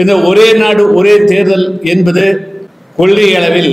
இந்த ஒரே நாடு ஒரே தேர்தல் என்பது கொள்கையளவில்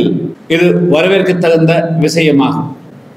இது வரவேற்க தகுந்த விஷயமாகும்.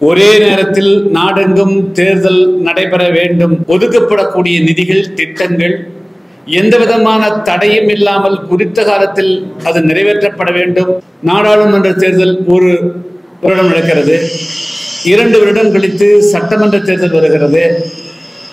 ஒரே நேரத்தில் நாடெங்கும் தேர்தல் நடைபெற வேண்டும் ஒதுக்கப்படக்கூடிய நிதிகள் திட்டங்கள் எந்த விதமான தடையும் இல்லாமல் குறித்த காலத்தில் அது நிறைவேற்றப்பட வேண்டும். நாடாளுமன்ற தேர்தல் ஒரு வருடம் நடக்கிறது. இரண்டு வருடம் கழித்து சட்டமன்ற தேர்தல் வருகிறது.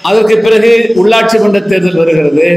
அதற்கு பிறகு உள்ளாட்சி மன்ற தேர்தல் வருகிறது.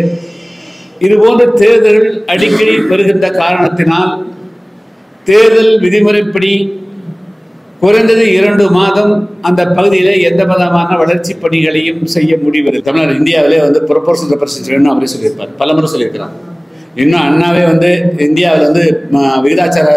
இதுபோன்ற தேர்தல்கள் அடிக்கடி பெறுகின்ற காரணத்தினால் தேர்தல் விதிமுறைப்படி குறைந்தது இரண்டு மாதம் அந்த பகுதியிலே எந்த விதமான வளர்ச்சி பணிகளையும் செய்ய முடிவது தமிழ்நாடு இந்தியாவிலே வந்து ப்ரொபோர்ஷன் ரெப்ரசன்டேஷன் அவரே சொல்லியிருப்பார். பல முறை சொல்லியிருக்கிறார். இன்னும் அண்ணாவே வந்து இந்தியாவில் வந்து விகிதாச்சார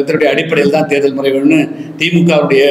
இதனுடைய அடிப்படையில் தான் தேர்தல் முறை வேணும்னு திமுகவுடைய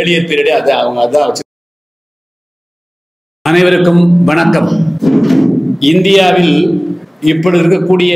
ஏழியர் பீரியடே அதை அவங்க அதான் வச்சு அனைவருக்கும் வணக்கம். இந்தியாவில் இப்பொழுது இருக்கக்கூடிய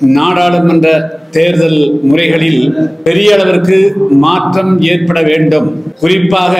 நாடாளுமன்ற தேர்தல் முறைகளில் பெரிய அளவிற்கு மாற்றம் ஏற்பட வேண்டும். குறிப்பாக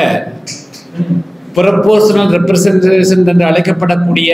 ப்ரொபோஷனல் ரெப்ரசன்டேஷன் என்று அழைக்கப்படக்கூடிய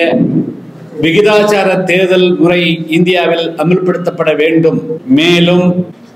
விகிதாச்சார தேர்தல் முறை இந்தியாவில் அமல்படுத்தப்பட வேண்டும். மேலும்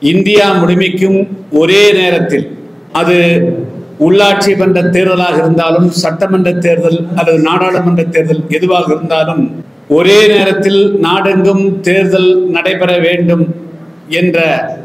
இந்தியா முழுமைக்கும் ஒரே நேரத்தில் அது உள்ளாட்சி மன்ற தேர்தலாக இருந்தாலும் சட்டமன்ற தேர்தல் அல்லது நாடாளுமன்ற தேர்தல் எதுவாக இருந்தாலும் ஒரே நேரத்தில் நாடெங்கும் தேர்தல் நடைபெற வேண்டும் என்ற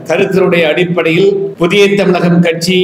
கருத்தினுடைய அடிப்படையில் புதிய தமிழகம் கட்சி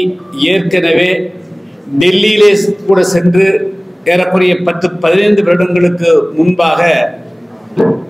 ஏற்கனவே டெல்லியிலே கூட சென்று ஏறக்குறைய பத்து பதினைந்து வருடங்களுக்கு முன்பாக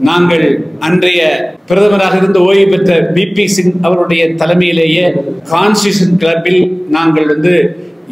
நாங்கள் அன்றைய பிரதமராக இருந்த ஓய்வு பெற்ற பிபி சிங் அவருடைய தலைமையிலேயே கான்ஸ்டியூஷன் கிளப்பில் நாங்கள் வந்து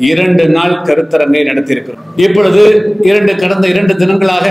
இரண்டு நாள் கருத்தரங்கை நடத்தியிருக்கிறோம். இப்பொழுது இரண்டு கடந்த இரண்டு தினங்களாக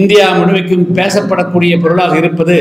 இந்தியா முழுமைக்கும் பேசப்படக்கூடிய பொருளாக இருப்பது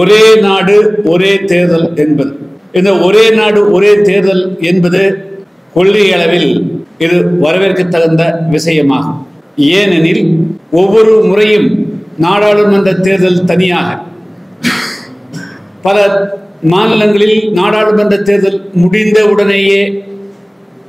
ஒரே நாடு ஒரே தேர்தல் என்பது. இந்த ஒரே நாடு ஒரே தேர்தல் என்பது கொள்கை அளவில் இது வரவேற்க தகுந்த விஷயமாகும். ஏனெனில் ஒவ்வொரு முறையும் நாடாளுமன்ற தேர்தல் தனியாக. பல மாநிலங்களில் நாடாளுமன்ற தேர்தல் முடிந்த உடனேயே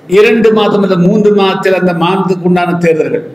இரண்டு மாதம் அல்லது மூன்று மாதத்தில் அந்த மாதத்துக்கு உண்டான தேர்தல்கள்.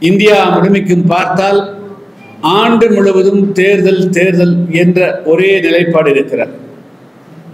இந்தியா முழுமைக்கும் பார்த்தால் ஆண்டு முழுவதும் தேர்தல் தேர்தல் என்ற ஒரே நிலைப்பாடு இருக்கிறது.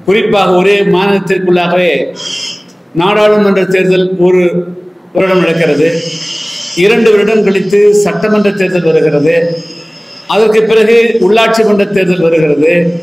குறிப்பாக ஒரே மாநிலத்திற்குள்ளாகவே நாடாளுமன்ற தேர்தல் ஒரு வருடம் நடக்கிறது. இரண்டு வருடம் கழித்து சட்டமன்ற தேர்தல் வருகிறது. அதற்கு பிறகு உள்ளாட்சி மன்ற தேர்தல் வருகிறது.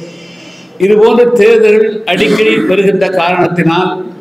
இதுபோன்ற தேர்தல்கள் அடிக்கடி வருகின்ற காரணத்தினால்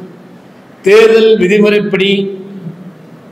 தேர்தல் விதிமுறைப்படி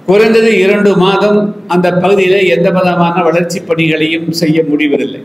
குறைந்தது இரண்டு மாதம் அந்த பகுதியில் எந்த விதமான வளர்ச்சி பணிகளையும் செய்ய முடிவதில்லை.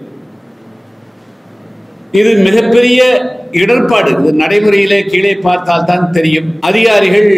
இது மிகப்பெரிய இடர்பாடு. இது நடைமுறையிலே கீழே பார்த்தால் தான் தெரியும். அதிகாரிகள்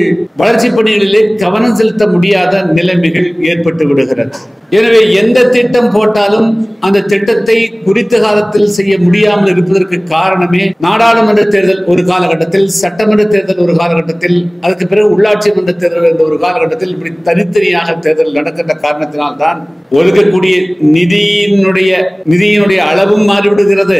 வளர்ச்சி பணிகளிலே கவனம் செலுத்த முடியாத நிலைமைகள் ஏற்பட்டு விடுகிறது. எனவே எந்த திட்டம் போட்டாலும் அந்த திட்டத்தை குறித்த காலத்தில் செய்ய முடியாமல் இருப்பதற்கு காரணமே நாடாளுமன்ற தேர்தல் ஒரு காலகட்டத்தில் சட்டமன்ற தேர்தல் ஒரு காலகட்டத்தில் அதுக்கு பிறகு உள்ளாட்சி மன்ற தேர்தல் என்ற ஒரு காலகட்டத்தில் இப்படி தனித்தனியாக தேர்தல் நடக்கின்ற காரணத்தினால்தான் ஒதுக்கக்கூடிய நிதியினுடைய நிதியினுடைய அளவும் மாறிவிடுகிறது.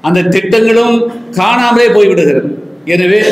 அந்த திட்டங்களும் காணாமலே போய்விடுகிறது. எனவே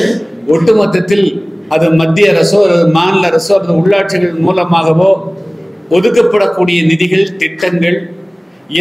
ஒட்டுமொத்தத்தில் அது மத்திய அரசோ அல்லது மாநில அரசோ அல்லது உள்ளாட்சிகள் மூலமாகவோ ஒதுக்கப்படக்கூடிய நிதிகள் திட்டங்கள்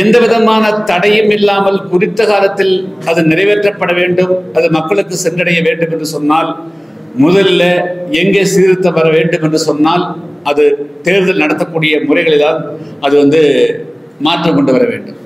எந்த விதமான தடையும் இல்லாமல் குறித்த காலத்தில் அது நிறைவேற்றப்பட வேண்டும் அது மக்களுக்கு சென்றடைய வேண்டும் என்று சொன்னால் முதல்ல எங்கே சீர்திருத்தம் வர வேண்டும் என்று சொன்னால் அது தேர்தல் நடத்தக்கூடிய முறைகளில்தான் அது வந்து மாற்றம் கொண்டு வர வேண்டும்.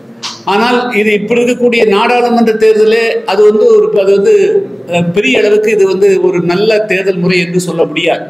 ஆனால் இது இப்படி இருக்கக்கூடிய நாடாளுமன்ற தேர்தலே அது வந்து ஒரு அது வந்து பெரிய அளவுக்கு இது வந்து ஒரு நல்ல தேர்தல் முறை என்று சொல்ல முடியாது.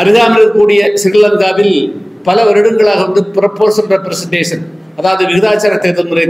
அருகாமல் இருக்கக்கூடிய ஸ்ரீலங்காவில் பல வருடங்களாக வந்து ப்ரப்போசல் ரெப்ரசன்டேஷன் அதாவது விகிதாச்சார தேர்தல் முறை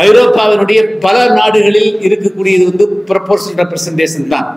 ஐரோப்பாவினுடைய பல நாடுகளில் இருக்கக்கூடியது வந்து ப்ரப்போசல் ரெப்ரசன்டேஷன் தான்.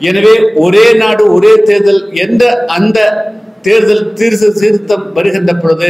எனவே ஒரே நாடு ஒரே தேர்தல் என்ற அந்த தேர்தல் தீர்த்து சீர்த்தம் வருகின்ற பொழுது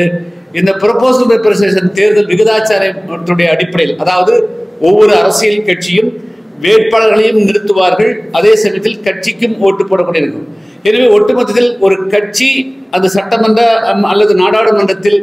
இந்த ப்ரப்போசல் ரெப்ரசன்டேஷன் தேர்தல் விகிதாச்சாரத்தினுடைய அடிப்படையில் அதாவது ஒவ்வொரு அரசியல் கட்சியும் வேட்பாளர்களையும் நிறுத்துவார்கள் அதே சமயத்தில் கட்சிக்கும் ஓட்டு போடக்கூடிய இருக்கும். எனவே ஒட்டுமொத்தத்தில் ஒரு கட்சி அந்த சட்டமன்ற அம், அல்லது நாடாளுமன்றத்தில்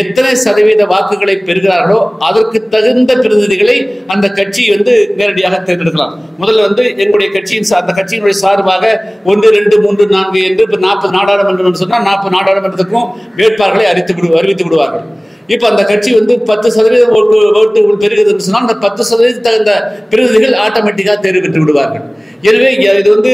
எத்தனை சதவீத வாக்குகளை பெறுகிறார்களோ அதற்கு தகுந்த பிரதிநிதிகளை அந்த கட்சி வந்து நேரடியாக தேர்ந்தெடுக்கலாம். முதல்ல வந்து எங்களுடைய கட்சியின் அந்த கட்சியினுடைய சார்பாக ஒன்று ரெண்டு மூன்று நான்கு என்று இப்போ நாற்பது நாடாளுமன்றம் என்று சொன்னால் நாற்பது நாடாளுமன்றத்துக்கும் வேட்பாளர்களை அறிவித்து விடு அறிவித்து விடுவார்கள். இப்போ அந்த கட்சி வந்து பத்து சதவீதம் ஓட்டு ஓட்டு பெறுகிறதுன்னு சொன்னால் அந்த பத்து சதவீதம் தகுந்த பிரதிநிதிகள் ஆட்டோமேட்டிக்காக தேர்வு பெற்று விடுவார்கள். எனவே இது வந்து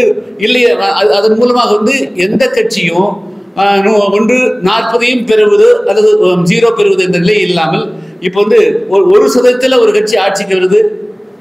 இல்லையே அது- அதன் மூலமாக வந்து எந்த கட்சியும் ஒன்று நாற்பதையும் பெறுவது அல்லது ஜீரோ பெறுவது என்ற நிலை இல்லாமல் இப்போ வந்து ஒரு ஒரு சதவீதத்தில் ஒரு கட்சி ஆட்சிக்கு வருது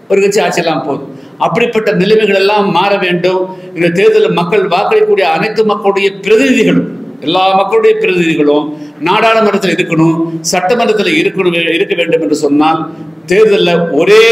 ஒரு கட்சி ஆட்சியெல்லாம் போகுது. அப்படிப்பட்ட நிலைமைகள் எல்லாம் மாற வேண்டும். இந்த தேர்தலில் மக்கள் வாக்களிக்கக்கூடிய அனைத்து மக்களுடைய பிரதிநிதிகளும் எல்லா மக்களுடைய பிரதிநிதிகளும் நாடாளுமன்றத்தில் இருக்கணும் சட்டமன்றத்தில் இருக்கணும் இருக்க வேண்டும் என்று சொன்னால் தேர்தலில் ஒரே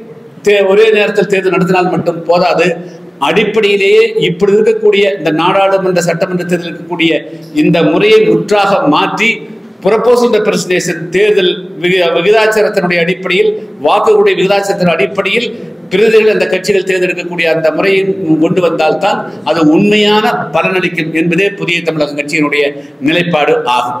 தே- ஒரே நேரத்தில் தேர்தல் நடத்தினால் மட்டும் போதாது. அடிப்படையிலேயே இப்படி இருக்கக்கூடிய இந்த நாடாளுமன்ற சட்டமன்ற தேர்தல் இருக்கக்கூடிய இந்த முறையை முற்றாக மாற்றி புறப்போசல் ரெப்ரசன்டேஷன் தேர்தல் விகி- விகிதாச்சாரத்தினுடைய அடிப்படையில் வாக்குகளுடைய விகிதாச்சாரத்தின் அடிப்படையில் பிரதிகள் அந்த கட்சிகள் தேர்ந்தெடுக்கக்கூடிய அந்த முறையை கொண்டு வந்தால்தான் அது உண்மையான பலனளிக்கும் என்பதே புதிய தமிழக கட்சியினுடைய நிலைப்பாடு ஆகும்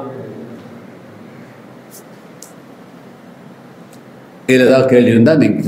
இதுல ஏதாவது கேள்வி இருந்தா நீங்க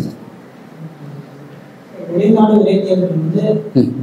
வெளிநாடு இடைத்தேர்தல் வந்து.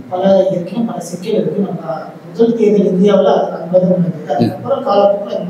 பல ஏற்கனவே பல சிக்கல் இருக்கு நம்ம முதல் தேர்தல் இந்தியாவில் நடந்தது அதுக்கப்புறம் காலப்போக்கில்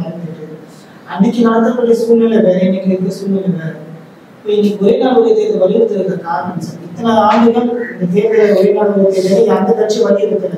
அன்னைக்கு நடந்தக்கூடிய சூழ்நிலை வேற இன்னைக்கு இருக்க சூழ்நிலை வேற. இப்போ இன்னைக்கு ஒரே தேர்தல் வலியுறுத்துறதுக்கு காரணம் சார். இத்தனை ஆண்டுகள் இந்த தேர்தலை ஒரே அந்த கட்சி வலியுறுத்தல.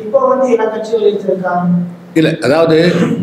இப்போ வந்து எல்லா கட்சி வலியுறுத்துறதுக்கு காரணம் இல்லை அதாவது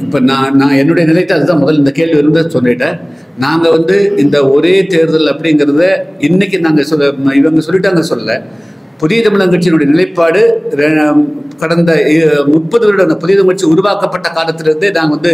இப்போ நான் நான் என்னுடைய நிலைத்தை அதுதான் முதல்ல இந்த கேள்வி இருந்து சொல்லிட்டேன் நாங்கள் வந்து இந்த ஒரே தேர்தல் அப்படிங்கிறத இன்னைக்கு நாங்கள் சொல்ல இவங்க சொல்லிட்டாங்க சொல்ல புதிய தமிழக கட்சியினுடைய நிலைப்பாடு கடந்த முப்பது அந்த புதிய தமிழ் கட்சி உருவாக்கப்பட்ட காலத்திலிருந்தே நாங்கள் வந்து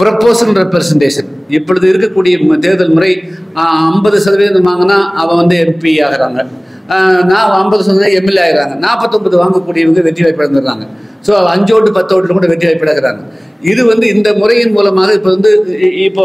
ப்ரப்போசல் ரெப்ரசன்டேஷன் இப்பொழுது இருக்கக்கூடிய தேர்தல் முறை ஐம்பது சதவீதம் வாங்கினா அவன் வந்து எம்பி ஆகிறாங்க. நான் ஐம்பது சதவீதம் எம்எல்ஏ ஆகிறாங்க. நாற்பத்தொம்பது வாங்கக்கூடியவங்க வெற்றி வாய்ப்பு இழந்துடுறாங்க. ஸோ அஞ்சு ஓட்டு பத்து ஓட்டில் கூட வெற்றி வாய்ப்பு இழக்கிறாங்க. இது வந்து இந்த முறையின் மூலமாக இப்போ வந்து இப்போ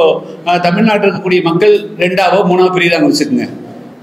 தமிழ்நாட்டில் இருக்கக்கூடிய மக்கள் ரெண்டாவோ மூணாவோ பிரிகிறாங்க வச்சுக்கோங்க.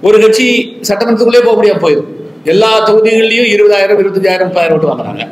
ஒரு கட்சி சட்டமன்றத்துக்குள்ளே போக முடியாது போயிடும் எல்லா தொகுதிகள்லையும் இருபதாயிரம் இருபத்தஞ்சாயிரம் முப்பதாயிரம் ஓட்டு வாங்குறாங்க.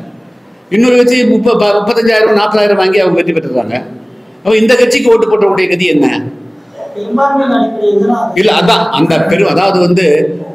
இன்னொரு கட்சி முப்ப ப- முப்பத்தஞ்சாயிரம் நாற்பதாயிரம் வாங்கி அவங்க வெற்றி பெற்றுறாங்க அப்போ இந்த கட்சிக்கு ஓட்டு போட்டக்கூடிய கதி என்ன? இல்ல அதான் அந்த பெரும் அதாவது வந்து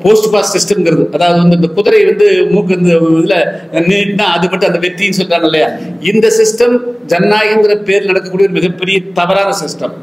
போஸ்ட் பாஸ் சிஸ்டம்ங்கிறது அதாவது வந்து இந்த குதிரை வந்து மூக்கு இந்த இதுல நீட்டினா அது மட்டும் அந்த வெற்றின்னு சொல்றாங்க இல்லையா? இந்த சிஸ்டம் ஜனநாயகங்கிற பேர் நடக்கக்கூடிய ஒரு மிகப்பெரிய தவறான சிஸ்டம்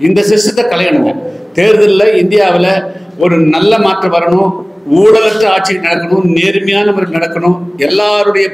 இந்த சிஸ்டத்தை கலையணுங்க தேர்தலில் இந்தியாவில் ஒரு நல்ல மாற்றம் வரணும். ஊழலற்ற ஆட்சி நடக்கணும் நேர்மையான முறையில் நடக்கணும். எல்லாருடைய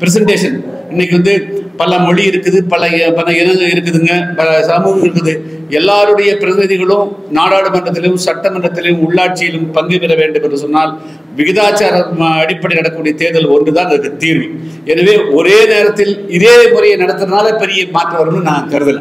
பிரசன்டேஷன் இன்னைக்கு வந்து பல மொழி இருக்குது பல பல இனங்கள் இருக்குதுங்க பல சமூகம் இருக்குது. எல்லாருடைய பிரதிநிதிகளும் நாடாளுமன்றத்திலும் சட்டமன்றத்திலும் உள்ளாட்சியிலும் பங்கு பெற வேண்டும் என்று சொன்னால் விகிதாச்சார அடிப்படை நடக்கக்கூடிய தேர்தல் ஒன்றுதான் அதுக்கு தீர்வு. எனவே ஒரே நேரத்தில் இதே முறையை நடத்துறதுனால பெரிய மாற்றம் வரும்னு நான் கருதல.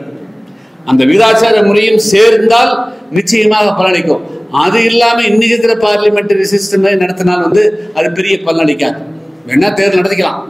அந்த விகிதாச்சார முறையும் சேர்ந்தால் நிச்சயமாக பலனளிக்கும். அது இல்லாமல் இன்னைக்கு இருக்கிற பார்லிமெண்டரி சிஸ்டம் நடத்தினால் வந்து அது பெரிய பலனளிக்காது வேணா தேர்தல் நடத்திக்கலாம்.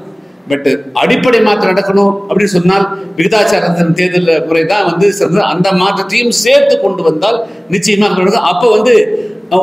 பட் அடிப்படை மாற்றம் நடக்கணும் அப்படின்னு சொன்னால் விகிதாச்சாரத்தின் தேர்தல் முறை தான் வந்து சிறந்தது அந்த மாற்றத்தையும் சேர்த்து கொண்டு வந்தால் நிச்சயமாக அப்போ வந்து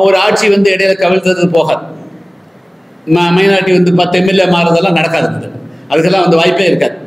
ஒரு ஆட்சி வந்து இடையில கவிழ்த்தது போகாது. மைனாரிட்டி வந்து பத்து எம்எல்ஏ மாறுறதெல்லாம் நடக்காது. அதுக்கெல்லாம் வந்து வாய்ப்பே இருக்காது.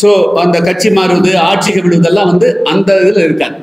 ஸோ அந்த கட்சி மாறுவது ஆட்சிக்கு விடுவதெல்லாம் வந்து அந்த இதில் இருக்காது.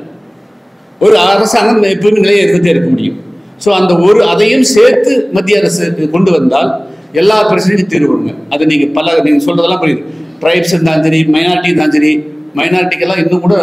ஒரு அரசாங்கம் எப்பவுமே நிலையை இருந்துகிட்டே இருக்க முடியும். ஸோ அந்த ஒரு அதையும் சேர்த்து மத்திய அரசு கொண்டு வந்தால் எல்லா பிரச்சனையும் தீர்வு கொடுங்க. அது நீங்கள் பல நீங்கள் சொல்றதெல்லாம் புரியுது. ட்ரைப்ஸ் இருந்தாலும் சரி மைனாரிட்டி இருந்தாலும் சரி மைனாரிட்டிக்கெல்லாம் இன்னும் கூட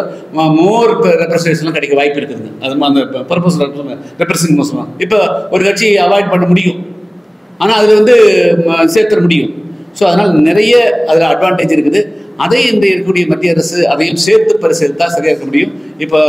மோர் ரெப்ரஸன்டேஷன்லாம் கிடைக்க வாய்ப்பு இருக்குதுங்க அது மா- அந்த பர்பஸ் ரெப்ரஸன்ட் சொல்லலாம் இப்போ ஒரு கட்சி அவாய்ட் பண்ண முடியும். ஆனால் அதில் வந்து சேர்த்துட முடியும். ஸோ அதனால் நிறைய அதில் அட்வான்டேஜ் இருக்குது. அதை இந்த இருக்கக்கூடிய மத்திய அரசு அதையும் சேர்த்து பரிசீலித்தா சரியாக இருக்க முடியும். இப்போ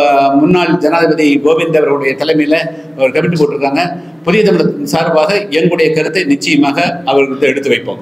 முன்னாள் ஜனாதிபதி கோவிந்த் அவர்களுடைய தலைமையில் ஒரு கமிட்டி போட்டிருக்காங்க. புதிய தமிழகத்தின் சார்பாக எங்களுடைய கருத்தை நிச்சயமாக அவர்களுக்கு எடுத்து வைப்போம்.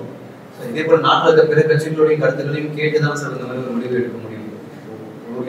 இதே போல நாட்டில் இருக்க பிற கட்சிகளுடைய கருத்துக்களையும் கேட்டுதான் சார் இந்த மாதிரி ஒரு முடிவு எடுக்க முடியும்.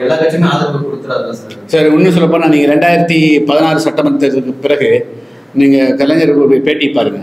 எல்லா கட்சியுமே ஆதரவு கொடுத்துறாருல சார். சரி இன்னும் சொல்லப்போனால் நீங்கள் ரெண்டாயிரத்தி பதினாறு சட்டமன்ற தேர்தலுக்கு பிறகு நீங்கள் கலைஞர் பேட்டி பாருங்க.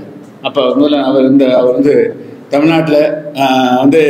அப்போ முதல்ல அவர் இந்த அவர் வந்து தமிழ்நாட்டில் வந்து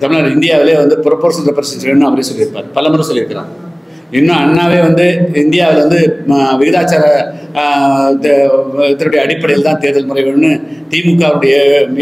தமிழ்நாடு இந்தியாவிலே வந்து ப்ரொபோர்ஷன் ரெப்ரசன்டேஷன் அவரே சொல்லியிருப்பார். பல முறை சொல்லியிருக்கிறார். இன்னும் அண்ணாவே வந்து இந்தியாவில் வந்து விகிதாச்சார இதனுடைய அடிப்படையில் தான் தேர்தல் முறை வேணும்னு திமுகவுடைய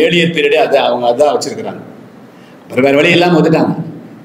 ஏழியர் பீரியடே அதை அவங்க அதான் வச்சிருக்கிறாங்க. வேறு வேறு வழி இல்லாமல் வந்துட்டாங்க.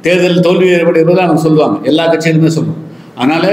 தேர்தல் தோல்வி ஏற்படுகிறது அவங்க சொல்லுவாங்க. எல்லா கட்சியிலுமே சொல்லுவோம் அதனால்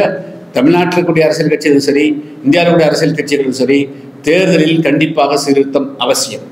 தமிழ்நாட்டில் இருக்கக்கூடிய அரசியல் கட்சிகளும் சரி இந்தியாவில் இருக்கக்கூடிய அரசியல் கட்சிகளும் சரி தேர்தலில் கண்டிப்பாக சீர்திருத்தம் அவசியம்.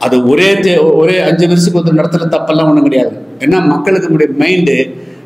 அது ஒரே ஒரே அஞ்சு வருஷத்துக்கு ஒருத்தர் நடத்துகிற தப்பெல்லாம் ஒன்றும் கிடையாது. ஏன்னா மக்களுக்கு மைண்டு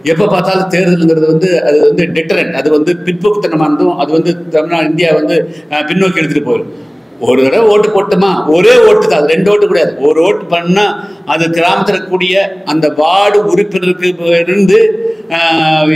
எப்போ பார்த்தாலும் தேர்தலுங்கிறது வந்து அது வந்து டிட்டரண்ட் அது வந்து பிற்போக்குத்தனமானதும் அது வந்து தமிழ்நாடு இந்தியா வந்து பின்னோக்கி எடுத்துகிட்டு போயிடும் ஒரு தடவை ஓட்டு போட்டுமா? ஒரே ஓட்டு தான். அது ரெண்டு ஓட்டு கிடையாது. ஒரு ஓட்டு பண்ணால் அது கிராமத்தில் இருக்கக்கூடிய அந்த வார்டு உறுப்பினருக்கு இருந்து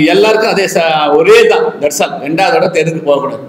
எல்லாருக்கும் அதே ச- ஒரே தான். தட்ஸ் ஆல் ரெண்டாவது தடவை தேர்தலுக்கு போகக்கூடாது.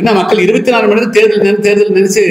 என்ன மக்கள் இருபத்தி நாலு மணி நேரம் தேர்தல் தேர்தல் நினைச்சு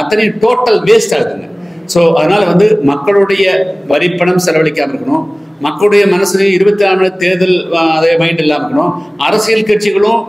அத்தனை டோட்டல் வேஸ்ட் ஆகுதுங்க ஸோ அதனால வந்து மக்களுடைய வரிப்பணம் செலவழிக்காம இருக்கணும். மக்களுடைய மனசுலையும் இருபத்தி நாலு மணி தேர்தல் அதே மைண்ட் இல்லாமல் இருக்கணும். அரசியல் கட்சிகளும்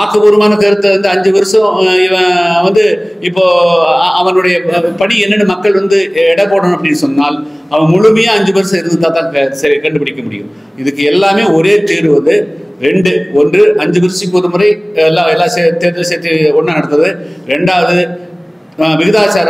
ஆக்கப்பூர்வமான கருத்தை வந்து அஞ்சு வருஷம் இவன் வந்து இப்போ அவனுடைய பணி என்னென்னு மக்கள் வந்து எடை போடணும் அப்படின்னு சொன்னால் அவன் முழுமையாக அஞ்சு வருஷம் இருந்தால் தான் சரி கண்டுபிடிக்க முடியும். இதுக்கு எல்லாமே ஒரே தீர்வு வந்து ரெண்டு ஒன்று அஞ்சு வருஷத்துக்கு ஒரு முறை எல்லாம் எல்லா தேர்தல் சேர்த்து ஒன்றா நடத்துறது. ரெண்டாவது விகிதாச்சார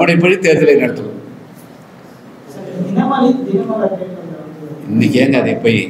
முறைப்படி தேர்தலை நடத்துவது இன்னைக்கு ஏங்க அதை போய்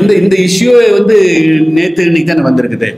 இந்த இந்த இஷ்யூவே வந்து நேற்று இன்னைக்கு தானே வந்திருக்குது.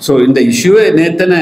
ஸோ இந்த இஷ்யூவே நேத்தனை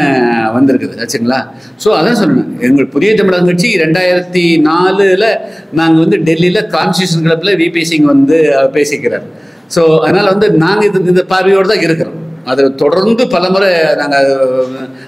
வந்திருக்குது ஆச்சுங்களா ஸோ அதான் சொல்லணும் எங்கள் புதிய தமிழகம் கட்சி ரெண்டாயிரத்தி நாலில் நாங்கள் வந்து டெல்லியில் கான்ஸ்டியூஷன் கிளப்பில் விபி சிங் வந்து அவர் பேசிக்கிறார். ஸோ அதனால் வந்து நாங்கள் இது இந்த பார்வையோடு தான் இருக்கிறோம். அது தொடர்ந்து பலமுறை நாங்கள்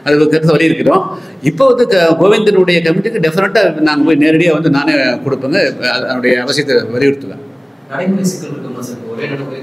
அது கருத்து வலியிருக்கிறோம் இப்போ வந்து க- கோவிந்தனுடைய கமிட்டிக்கு டெஃபினட்டாக நாங்கள் போய் நேரடியாக வந்து நானே கொடுப்பேங்க. அதனுடைய அவசியத்தை வலியுறுத்துவேன். நடைமுறை சிக்கல் இருக்குமா சார்? ஒரே நடைமுறை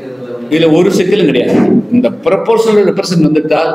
இதுல ஒரு சிக்கலும் கிடையாது. இந்த ப்ரொபோர்ஷனல் ரெப்ரசன்ட் வந்துட்டால்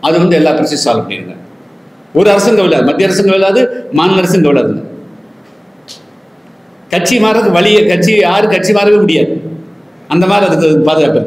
அது வந்து எல்லா பிரச்சனையும் சால்வ் பண்ணிடுங்க. ஒரு அரசுங்க விழாது மத்திய அரசுங்க விழாது மாநில அரசுங்க விழாதுங்க கட்சி மாறதுக்கு வழியை கட்சி யாரும் கட்சி மாறவே முடியாது. அந்த மாதிரி அதுக்கு பாதுகாப்பு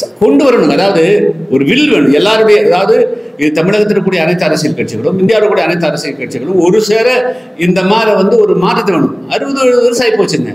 ச- கொண்டு வரணும். அதாவது ஒரு வில் வேணும். எல்லாருடைய அதாவது இது தமிழகத்தில் இருக்கக்கூடிய அனைத்து அரசியல் கட்சிகளும் இந்தியாவில் இருக்கக்கூடிய அனைத்து அரசியல் கட்சிகளும் ஒரு சேர இந்த மாதிரி வந்து ஒரு மாற்றத்தை வேணும். அறுபது எழுபது வருஷம் ஆகி போச்சுங்க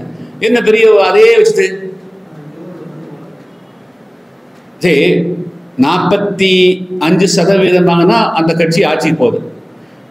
என்ன பெரிய அதே வச்சுட்டு சரி நாற்பத்தி அஞ்சு சதவீதம் வாங்கினா அந்த கட்சி ஆட்சிக்கு போகுது.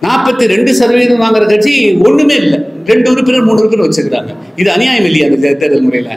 நாற்பத்தி ரெண்டு சதவீதம் வாங்குற கட்சி ஒண்ணுமே இல்லை. ரெண்டு உறுப்பினர் மூணு உறுப்பினர் வச்சிருக்கிறாங்க. இது அநியாயம் இல்லையா அந்த தேர்தல் முறையில்?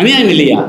அநியாயம் இல்லையா?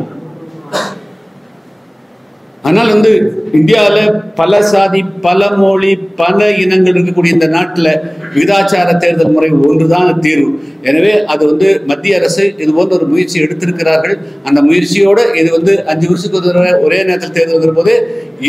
ஆனால் வந்து இந்தியாவில் பல சாதி பல மொழி பல இனங்கள் இருக்கக்கூடிய இந்த நாட்டில் விகிதாச்சார தேர்தல் முறை ஒன்றுதான் தீர்வு. எனவே அது வந்து மத்திய அரசு இது போன்ற ஒரு முயற்சி எடுத்திருக்கிறார்கள். அந்த முயற்சியோடு இது வந்து அஞ்சு வருஷத்துக்கு ஒரு தடவை ஒரே நேரத்தில் தேர்தல் வருகிற போது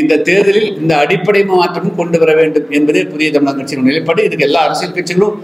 இந்த தேர்தலில் இந்த அடிப்படை மாற்றமும் கொண்டு வர வேண்டும் என்பதே புதிய தமிழக கட்சியின் நிலைப்பாடு. இதுக்கு எல்லா அரசியல் கட்சிகளும்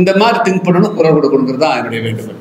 இந்த மாதிரி திங்க் பண்ணணும் குரல் கொடுக்கணுங்கிறது தான் என்னுடைய வேண்டுகோள்.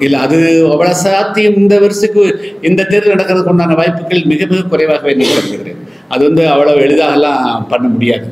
இல்ல அது அவ்வளவு சாத்தியம் இந்த வருஷத்துக்கு இந்த தேர்தல் நடக்கிறதுக்கு உண்டான வாய்ப்புகள் மிக மிக குறைவாகவே நிகழ்கிறது. அது வந்து அவ்வளவு எளிதாகலாம் பண்ண முடியாது.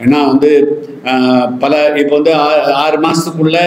ஏன்னா வந்து பல இப்போ வந்து ஆ- ஆறு மாசத்துக்குள்ள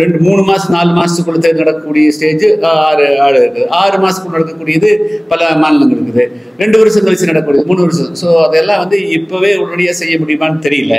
ரெண்டு மூணு மாசம் நாலு மாசத்துக்குள்ள தேர்தல் நடக்கக்கூடிய ஸ்டேஜ் ஆறு ஆறு இருக்குது. ஆறு மாசத்துக்குள்ள நடக்கக்கூடியது பல மாநிலங்கள் இருக்குது. ரெண்டு வருஷம் கழிச்சு நடக்கக்கூடியது மூணு வருஷம். ஸோ அதெல்லாம் வந்து இப்போவே உடனடியாக செய்ய முடியுமான்னு தெரியல.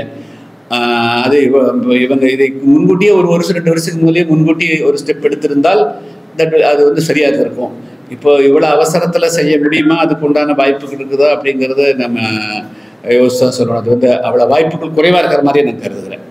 அது இவங்க இதை முன்கூட்டியே ஒரு வருஷம் ரெண்டு வருஷத்துக்கு முதலே முன்கூட்டி ஒரு ஸ்டெப் எடுத்திருந்தால் தட் அது வந்து சரியாக இருக்கும். இப்போ இவ்வளோ அவசரத்தில் செய்ய முடியுமா? அதுக்கு உண்டான வாய்ப்புகள் இருக்குதா? அப்படிங்கிறத நம்ம யோசிச்சா சொல்லணும். அது வந்து அவ்வளோ வாய்ப்புகள் குறைவாக இருக்கிற மாதிரி நான் கருதுகிறேன்.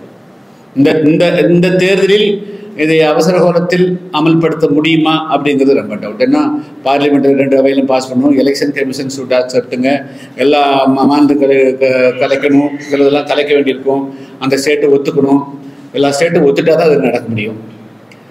இந்த இந்த இந்த தேர்தலில் இதை அவசர கோலத்தில் அமல்படுத்த முடியுமா அப்படிங்கிறது ரொம்ப டவுட் ஏன்னா பார்லிமெண்ட் ரெண்டு அவையிலும் பாஸ் பண்ணணும். எலெக்ஷன் கமிஷன் சூட்டாக சட்டுங்க எல்லா மாநிலங்களை க- கலைக்கணும். சிலதெல்லாம் கலைக்க வேண்டியிருக்கும். அந்த ஸ்டேட்டை ஒத்துக்கணும். எல்லா ஸ்டேட்டும் ஒத்துட்டா தான் அது நடக்க முடியும்.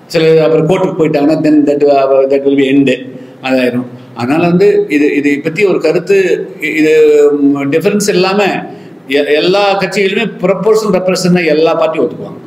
சில அப்புறம் கோர்ட்டுக்கு போயிட்டாங்கன்னா then that that will be end அதாயிரும். அதனால் வந்து இது இதை பற்றி ஒரு கருத்து இது டிஃபரன்ஸ் இல்லாமல் எல்லா கட்சிகளுமே ப்ரொப்போர்ஷன் ரெப்ரசன்ட் எல்லா பார்ட்டியும் ஒத்துக்குவாங்க.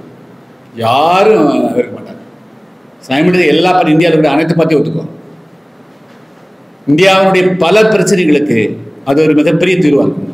யாரும் இருக்க மாட்டாங்க. சமீபத்தில் எல்லா பார்ட்டி இந்தியாவில் கூட அனைத்து பார்ட்டியும் ஒத்துக்குவாங்க. இந்தியாவுடைய பல பிரச்சனைகளுக்கு அது ஒரு மிகப்பெரிய தீர்வாக இருக்கும்.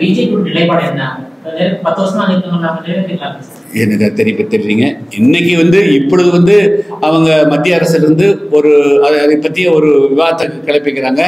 பிஜேபி நிலைப்பாடு என்ன? நெரு- பத்து வருஷமா எனக்கு தெரிய இன்னைக்கு வந்து இப்பொழுது வந்து அவங்க மத்திய அரசிலிருந்து ஒரு அதை அதை பற்றிய ஒரு விவாதத்தை கிளப்பிக்கிறாங்க.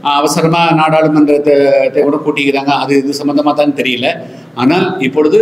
அவசரமாக நாடாளுமன்றத்தை கூட கூட்டிக்கிறாங்க. அது இது சம்மந்தமாக தான் தெரியல. ஆனால் இப்பொழுது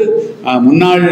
முன்னாள்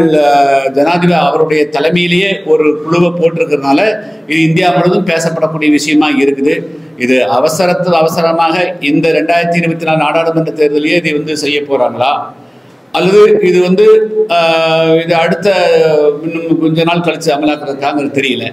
ஜனாதிபதி அவருடைய தலைமையிலேயே ஒரு குழுவை போட்டிருக்கிறதுனால இது இந்தியா முழுவதும் பேசப்படக்கூடிய விஷயமா இருக்குது. இது அவசரத்து அவசரமாக இந்த ரெண்டாயிரத்தி இருபத்தி நாலு நாடாளுமன்ற தேர்தலையே இதை வந்து செய்ய போகிறாங்களா அல்லது இது வந்து இது அடுத்த இன்னும் கொஞ்ச நாள் கழிச்சு அமலாக்குறதுக்காங்கிறது தெரியல.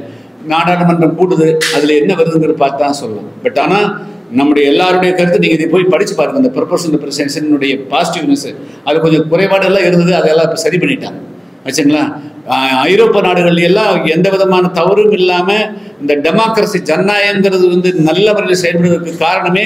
நாடாளுமன்றம் கூடுது அதில் என்ன வருதுங்கிறது பார்த்து தான் சொல்லலாம் பட் ஆனால் நம்முடைய எல்லாருடைய கருத்து நீங்கள் இதை போய் படிச்சு பாருங்க. இந்த ப்ரொபோஷன் பிரசன்ஷனுடைய பாசிட்டிவ்னஸ் அது கொஞ்சம் குறைபாடெல்லாம் இருந்தது அதெல்லாம் இப்போ சரி பண்ணிட்டாங்க. வச்சுங்களா ஐரோப்பிய நாடுகள் எல்லாம் எந்த விதமான தவறும் இல்லாமல் இந்த டெமோக்ரஸி ஜனநாயகங்கிறது வந்து நல்ல முறையில் செயல்படுவதற்கு காரணமே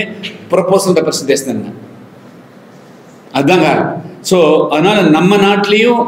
ப்ரொபோசல் ரெப்ரசன்டேஷன் தான். அதுதான் காரணம். ஸோ அதனால் நம்ம நாட்டிலையும்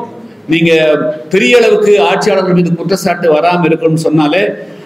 நீங்கள் பெரிய அளவுக்கு ஆட்சியாளர்கள் மீது குற்றச்சாட்டு வராமல் இருக்கணும்னு சொன்னாலே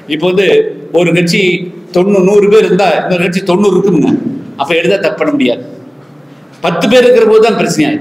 இப்போ வந்து ஒரு கட்சி தொண்ணூறு நூறு பேர் இருந்தால் இன்னொரு கட்சி தொண்ணூறு இருக்குங்க அப்போ எடுத்தால் தப்பு பண்ண முடியாது. பத்து பேர் இருக்கிற போது தான் பிரச்சனையாக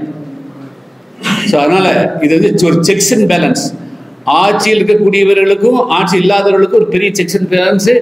ஸோ அதனால் இது வந்து ஒரு செக்ஸ் அண்ட் பேலன்ஸ் ஆட்சியில் இருக்கக்கூடியவர்களுக்கும் ஆட்சி இல்லாதவர்களுக்கும் ஒரு பெரிய செக்ஸ் அண்ட் பேலன்ஸு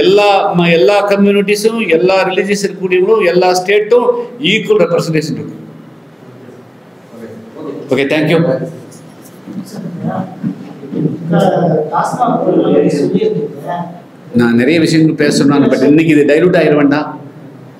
எல்லா ம- எல்லா கம்யூனிட்டிஸும் எல்லா ரிலீஜியஸ் இருக்கக்கூடியவங்களும் எல்லா ஸ்டேட்டும் ஈக்குவல் ரெப்ரசன்டேஷன் இருக்கும். ஓகே தேங்க்யூ யூ நான் நிறைய விஷயங்கள் பேசணும் பட் இன்னைக்கு இது டைலூட் ஆயிட வேண்டாம்.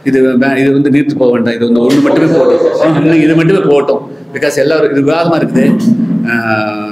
இது இது வந்து நீர்த்து போக வேண்டாம். இது வந்து ஒன்று மட்டுமே போட்டோம். இன்னைக்கு இது மட்டுமே போகட்டும் பிகாஸ் எல்லாரும் இது விவாதமாக இருக்குது.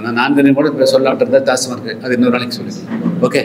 நான் நான்கு கூட சொல்லலான்றது தாசமாக இருக்குது அது இன்னொரு நாளைக்கு சொல்லுங்கள் ஓகே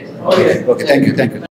ஓகே தேங்க்யூ தேங்க்யூ